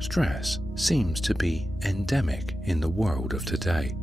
Stress seems to be endemic in the world of today.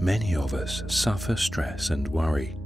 Many of us suffer stress and worry,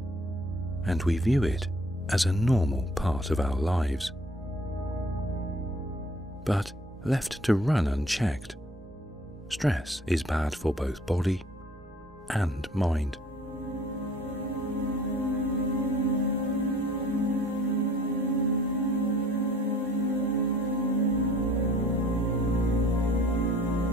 and we view it as a normal part of our lives. But left to run unchecked, stress is bad for both body and mind.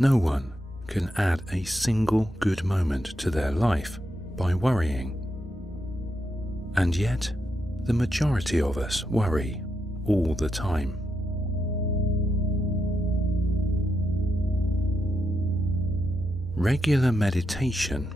No one can add a single good moment to their life by worrying. And yet, the majority of us worry all the time. Regular meditation,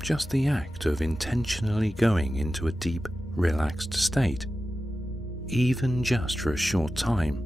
just the act of intentionally going into a deep, relaxed state, even just for a short time,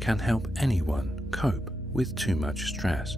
can help anyone cope with too much stress.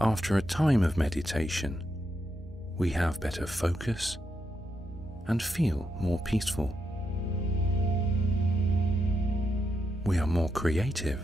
After a time of meditation, we have better focus and feel more peaceful. We are more creative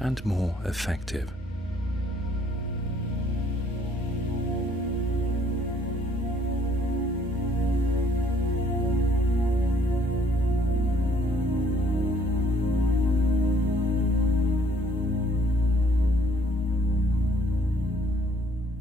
and more effective.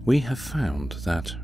We have found that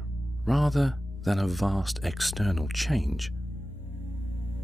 rather than a vast external change,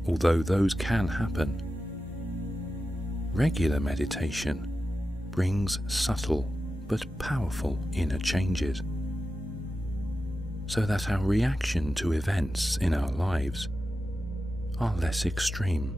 although those can happen, regular meditation brings subtle but powerful inner changes so that our reaction to events in our lives are less extreme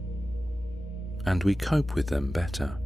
and we cope with them better.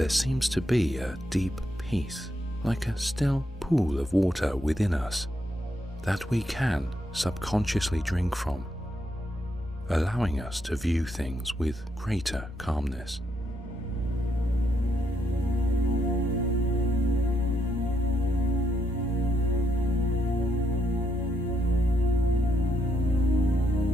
There seems to be a deep peace, like a still pool of water within us, that we can subconsciously drink from, allowing us to view things with greater calmness.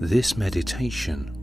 This meditation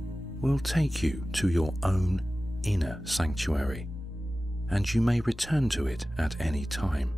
will take you to your own inner sanctuary, and you may return to it at any time.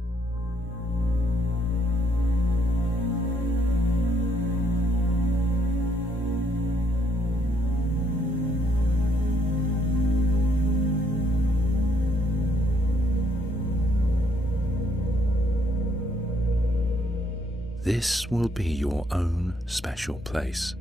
This will be your own special place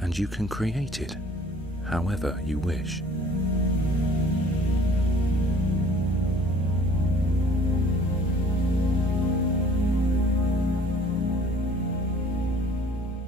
and you can create it however you wish.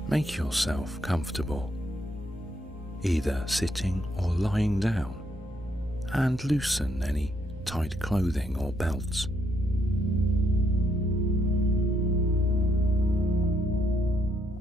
Make yourself comfortable, either sitting or lying down, and loosen any tight clothing or belts.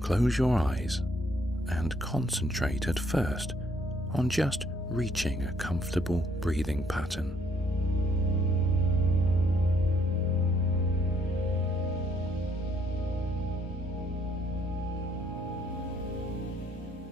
Close your eyes and concentrate at first on just reaching a comfortable breathing pattern.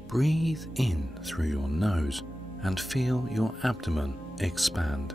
Breathe in through your nose and feel your abdomen expand.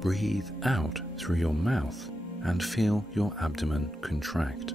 Breathe out through your mouth and feel your abdomen contract.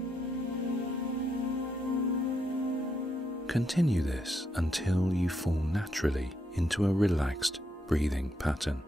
Continue this until you fall naturally into a relaxed breathing pattern.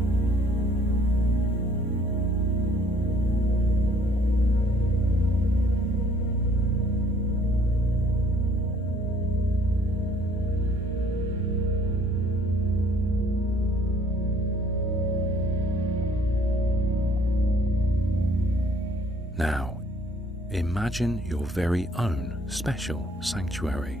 Imagine your very own special sanctuary.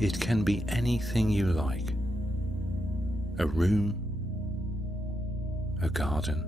It can be anything you like a room, a garden,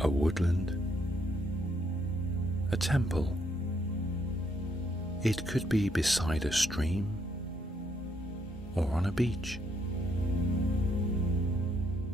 a woodland, a temple. It could be beside a stream or on a beach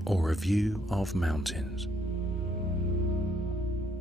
or a view of mountains.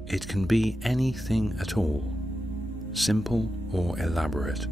It can be anything at all, simple or elaborate.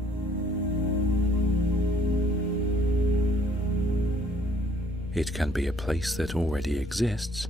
It can be a place that already exists,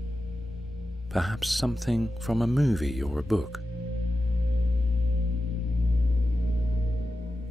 perhaps something from a movie or a book.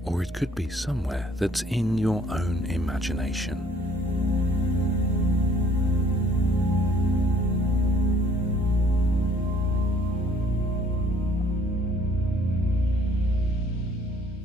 Or it could be somewhere that's in your own imagination.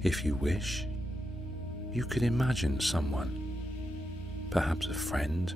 If you wish, you could imagine someone perhaps a friend,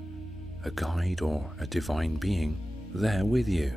a guide, or a divine being there with you.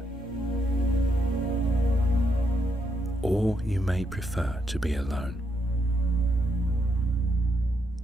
Or you may prefer to be alone.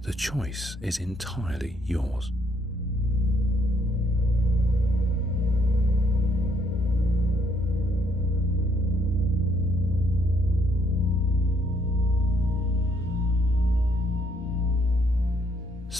The choice is entirely yours.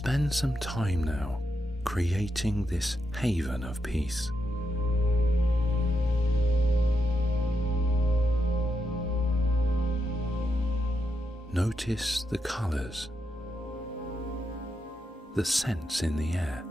Spend some time now creating this haven of peace. Notice the colours, the scents in the air,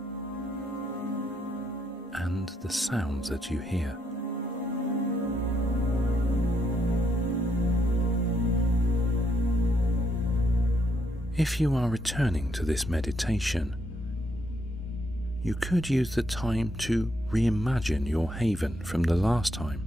and the sounds that you hear. If you are returning to this meditation, you could use the time to reimagine your haven from the last time.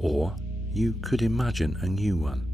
Or you could imagine a new one.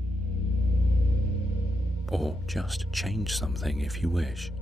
Or just change something if you wish.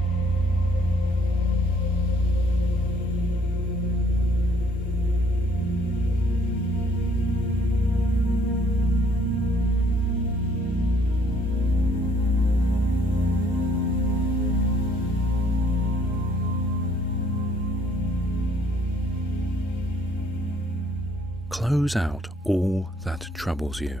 Close out all that troubles you.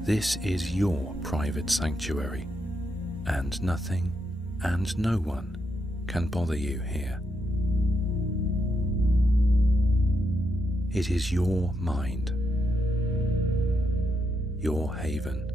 This is your private sanctuary, and nothing and no one can bother you here. It is your mind, your haven,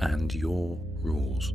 and your rules.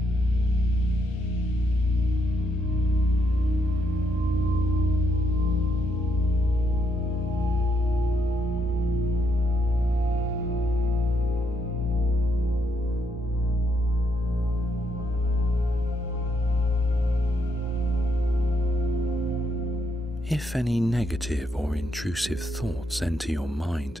If any negative or intrusive thoughts enter your mind,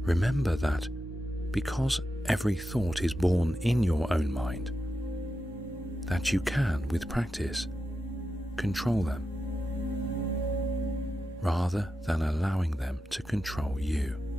remember that because every thought is born in your own mind, that you can, with practice, control them, rather than allowing them to control you.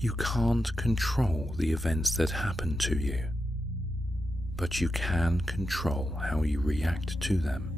You can't control the events that happen to you, but you can control how you react to them.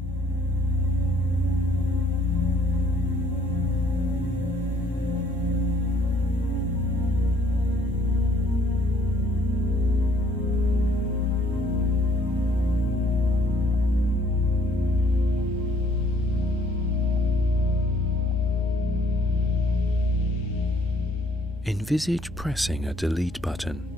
Envisage pressing a delete button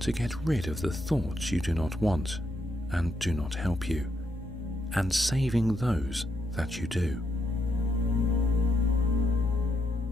to get rid of the thoughts you do not want and do not help you, and saving those that you do.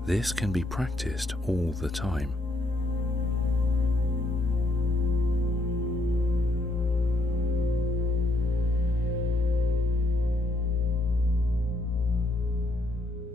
This can be practiced all the time.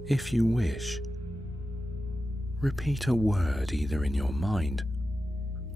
If you wish, repeat a word either in your mind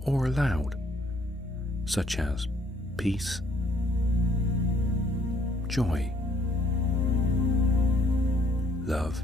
or aloud, such as peace, joy, love,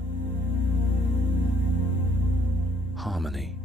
harmony,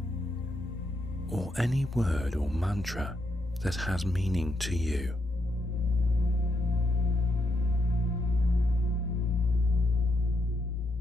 or any word or mantra that has meaning to you.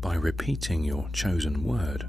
By repeating your chosen word,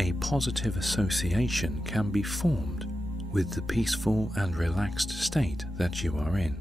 a positive association can be formed with the peaceful and relaxed state that you are in,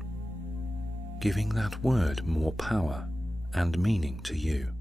giving that word more power and meaning to you,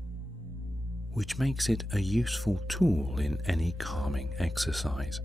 which makes it a useful tool in any calming exercise.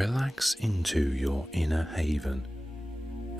Relax into your inner haven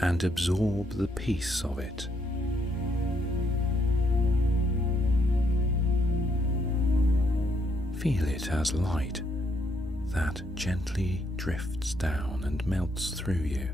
and absorb the peace of it. Feel it as light that gently drifts down and melts through you.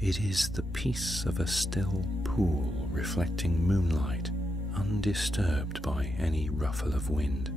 It is the peace of a still pool reflecting moonlight undisturbed by any ruffle of wind.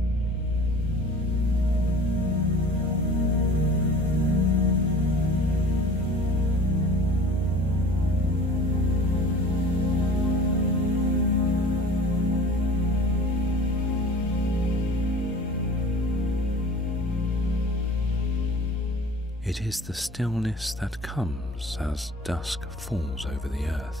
Is the stillness that comes as dusk falls over the earth,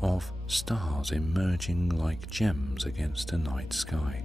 of stars emerging like gems against a night sky.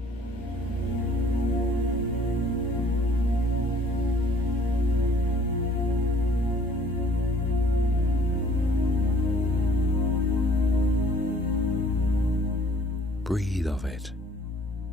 Breathe of it,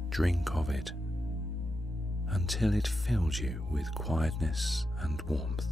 drink of it, until it fills you with quietness and warmth.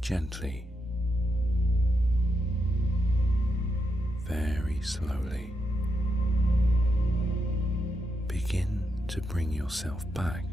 Gently, very slowly. Begin to bring yourself back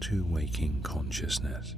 to waking consciousness.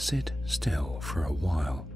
Sit still for a while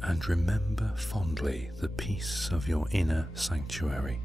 and remember fondly the peace of your inner sanctuary,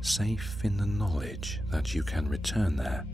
safe in the knowledge that you can return there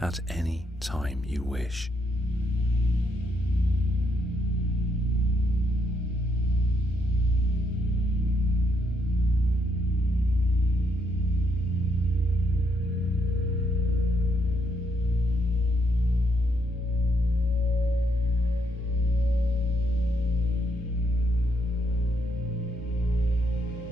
at any time you wish.